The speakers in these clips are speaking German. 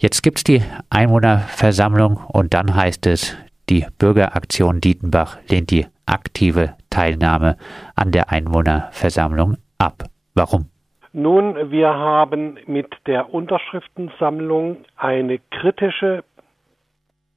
Jetzt gibt es die Einwohnerversammlung und dann heißt es, die Bürgeraktion Dietenbach lehnt die aktive Teilnahme an der Einwohnerversammlung ab. Warum? Nun, wir haben mit der Unterschriftensammlung eine kritische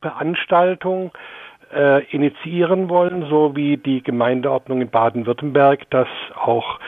Veranstaltung äh, initiieren wollen, so wie die Gemeindeordnung in Baden-Württemberg das auch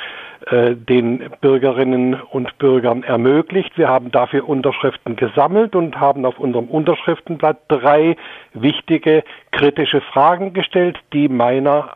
den Bürgerinnen und Bürgern ermöglicht. Wir haben dafür Unterschriften gesammelt und haben auf unserem Unterschriftenblatt drei wichtige kritische Fragen gestellt, die meiner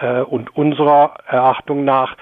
äh, und unserer Erachtung nach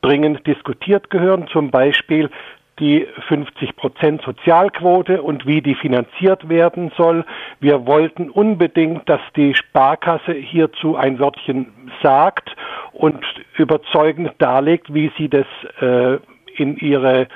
dringend diskutiert gehören. Zum Beispiel die 50 Prozent Sozialquote und wie die finanziert werden soll. Wir wollten unbedingt, dass die Sparkasse hierzu ein Wörtchen sagt und überzeugend darlegt, wie sie das äh, in ihre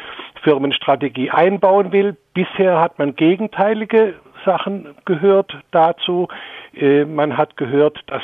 Firmenstrategie einbauen will. Bisher hat man gegenteilige Sachen gehört dazu. Äh, man hat gehört, dass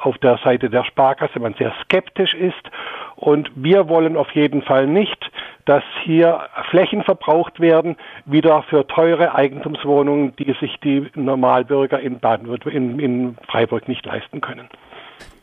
auf der Seite der Sparkasse man sehr skeptisch ist. Und wir wollen auf jeden Fall nicht, dass hier Flächen verbraucht werden, wieder für teure Eigentumswohnungen, die sich die Normalbürger in Baden-Württemberg, in, in Freiburg nicht leisten können.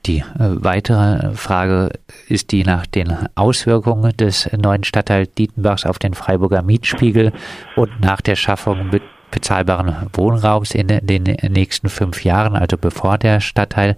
Die äh, weitere Frage ist die nach den Auswirkungen des neuen Stadtteil Dietenbachs auf den Freiburger Mietspiegel und nach der Schaffung bezahlbaren Wohnraums in den nächsten fünf Jahren, also bevor der Stadtteil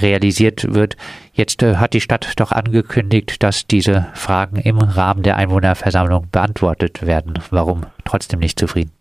realisiert wird. Jetzt äh, hat die Stadt doch angekündigt, dass diese Fragen im Rahmen der Einwohnerversammlung beantwortet werden. Warum trotzdem nicht zufrieden?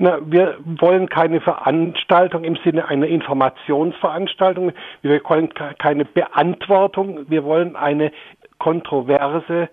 Na, wir wollen keine Veranstaltung im Sinne einer Informationsveranstaltung. Wir wollen keine Beantwortung. Wir wollen eine kontroverse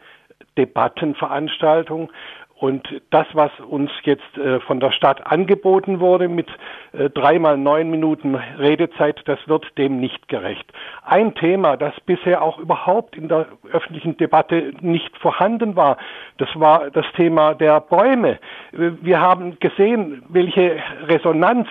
Debattenveranstaltung. Und das, was uns jetzt äh, von der Stadt angeboten wurde mit äh, dreimal neun Minuten Redezeit, das wird dem nicht gerecht. Ein Thema, das bisher auch überhaupt in der öffentlichen Debatte nicht vorhanden war, das war das Thema der Bäume. Wir haben gesehen, welche Resonanz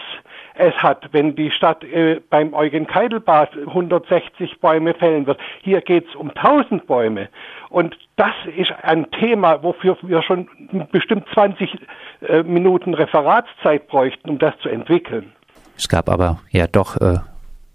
es hat, wenn die Stadt äh, beim Eugen Keidelbad 160 Bäume fällen wird. Hier geht es um 1000 Bäume. Und das ist ein Thema, wofür wir schon bestimmt 20 äh, Minuten Referatszeit bräuchten, um das zu entwickeln. Es gab aber ja doch äh,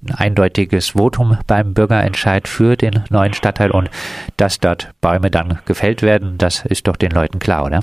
ein eindeutiges Votum beim Bürgerentscheid für den neuen Stadtteil und dass dort Bäume dann gefällt werden, das ist doch den Leuten klar, oder?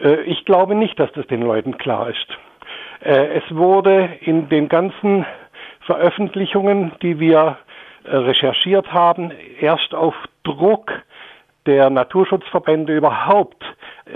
Äh, ich glaube nicht, dass das den Leuten klar ist. Äh, es wurde in den ganzen Veröffentlichungen, die wir äh, recherchiert haben, erst auf Druck der Naturschutzverbände überhaupt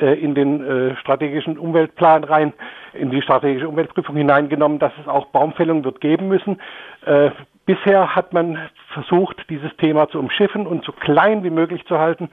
äh, in den äh, strategischen Umweltplan rein, in die strategische Umweltprüfung hineingenommen, dass es auch Baumfällung wird geben müssen. Äh, bisher hat man versucht, dieses Thema zu umschiffen und so klein wie möglich zu halten,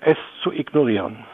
es zu ignorieren.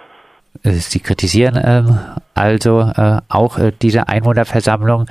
Sie kritisieren ähm, also äh, auch äh, diese Einwohnerversammlung,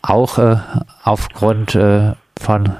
auch äh, aufgrund von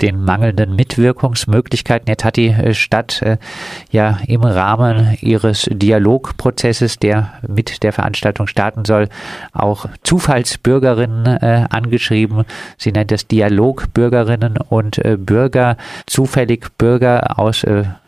den mangelnden Mitwirkungsmöglichkeiten. Jetzt hat die äh, Stadt äh, ja im Rahmen ihres Dialogprozesses, der mit der Veranstaltung starten soll, auch Zufallsbürgerinnen äh, angeschrieben. Sie nennt es Dialogbürgerinnen und Bürger, zufällig Bürger aus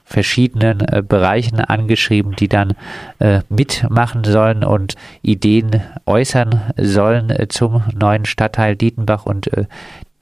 verschiedenen äh, Bereichen angeschrieben, die dann äh, mitmachen sollen und Ideen äußern sollen äh, zum neuen Stadtteil Dietenbach und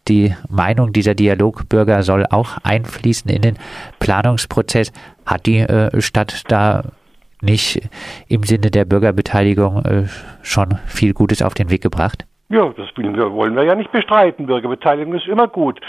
die Meinung dieser Dialogbürger soll auch einfließen in den Planungsprozess. Hat die äh, Stadt da nicht im Sinne der Bürgerbeteiligung äh, schon viel Gutes auf den Weg gebracht? Ja, das wollen wir ja nicht bestreiten. Bürgerbeteiligung ist immer gut.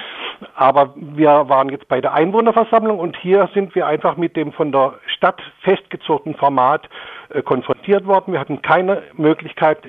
Aber wir waren jetzt bei der Einwohnerversammlung und hier sind wir einfach mit dem von der Stadt festgezogenen Format äh, konfrontiert worden. Wir hatten keine Möglichkeit,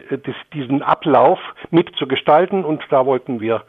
diesen Ablauf mitzugestalten und da wollten wir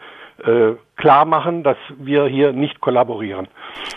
äh, klar machen, dass wir hier nicht kollaborieren.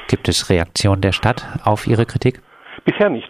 Gibt es Reaktionen der Stadt auf Ihre Kritik? Bisher nicht.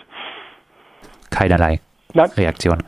Keinerlei Nein. Reaktion.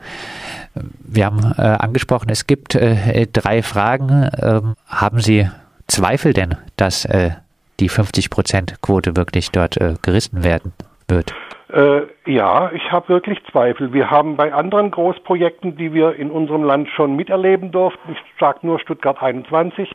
Wir haben äh, angesprochen, es gibt äh, drei Fragen. Ähm, haben Sie Zweifel denn, dass äh, die 50-Prozent-Quote wirklich dort äh, gerissen werden wird? Äh, ja, ich habe wirklich Zweifel. Wir haben bei anderen Großprojekten, die wir in unserem Land schon miterleben durften, ich sage nur Stuttgart 21,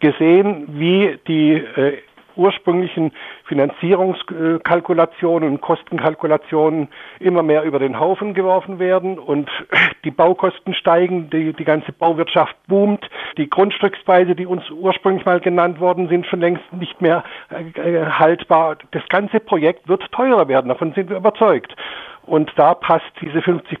gesehen, wie die äh, ursprünglichen Finanzierungskalkulationen und Kostenkalkulationen immer mehr über den Haufen geworfen werden und die Baukosten steigen, die, die ganze Bauwirtschaft boomt, die Grundstückspreise, die uns ursprünglich mal genannt worden sind, schon längst nicht mehr äh, haltbar. Das ganze Projekt wird teurer werden, davon sind wir überzeugt. Und da passt diese 50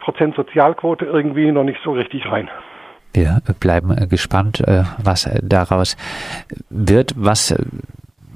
Prozent Sozialquote irgendwie noch nicht so richtig rein. Wir bleiben gespannt, äh, was daraus wird. Was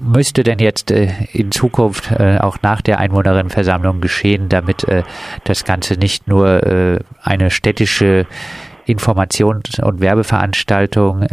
müsste denn jetzt äh, in Zukunft äh, auch nach der Einwohnerinnenversammlung geschehen, damit das Ganze nicht nur eine städtische Informations- und Werbeveranstaltung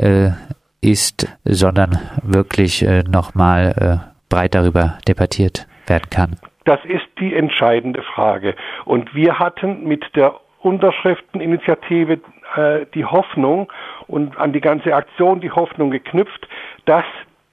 ist, sondern wirklich nochmal breit darüber debattiert werden kann? Das ist die entscheidende Frage. Und wir hatten mit der Unterschrifteninitiative äh, die Hoffnung und an die ganze Aktion die Hoffnung geknüpft, dass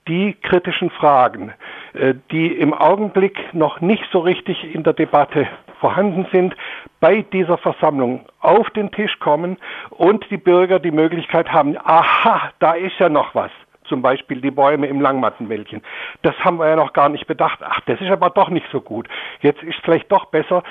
die kritischen Fragen, äh, die im Augenblick noch nicht so richtig in der Debatte vorhanden sind, bei dieser Versammlung auf den Tisch kommen und die Bürger die Möglichkeit haben, aha, da ist ja noch was zum Beispiel die Bäume im Langmattenwäldchen. Das haben wir ja noch gar nicht bedacht. Ach, das ist aber doch nicht so gut. Jetzt ist vielleicht doch besser,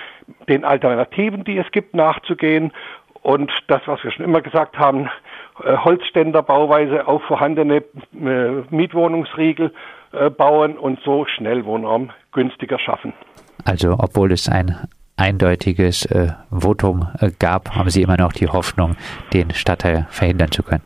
den Alternativen, die es gibt, nachzugehen und das, was wir schon immer gesagt haben, äh, Holzständerbauweise auf vorhandene äh, Mietwohnungsriegel äh, bauen und so schnell Wohnraum günstiger schaffen. Also obwohl es ein eindeutiges äh, Votum äh, gab, haben Sie immer noch die Hoffnung, den Stadtteil verhindern zu können.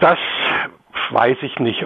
Das weiß ich nicht,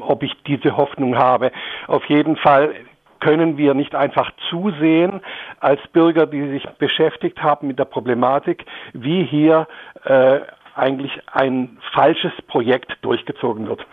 ob ich diese Hoffnung habe. Auf jeden Fall können wir nicht einfach zusehen als Bürger, die sich beschäftigt haben mit der Problematik, wie hier äh, eigentlich ein falsches Projekt durchgezogen wird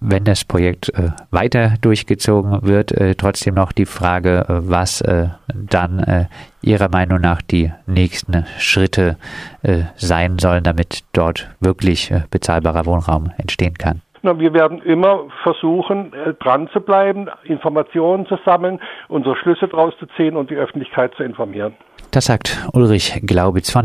wenn das Projekt äh, weiter durchgezogen wird, äh, trotzdem noch die Frage, äh, was äh, dann äh, Ihrer Meinung nach die nächsten Schritte äh, sein sollen, damit dort wirklich bezahlbarer Wohnraum entstehen kann. Na, wir werden immer versuchen, dran zu bleiben, Informationen zu sammeln, unsere Schlüsse daraus zu ziehen und die Öffentlichkeit zu informieren. Das sagt Ulrich Glaubitz von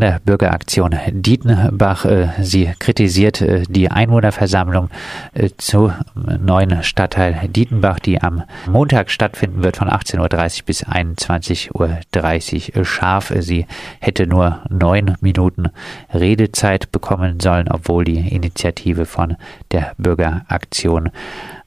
der Bürgeraktion Dietenbach. Äh, sie kritisiert äh, die Einwohnerversammlung äh, zu neuen Stadtteil Dietenbach, die am Montag stattfinden wird von 18.30 Uhr bis 21.30 Uhr scharf. Sie hätte nur neun Minuten Redezeit bekommen sollen, obwohl die Initiative von der Bürgeraktion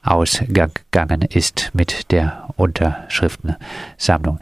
ausgegangen ist mit der Unterschriftensammlung.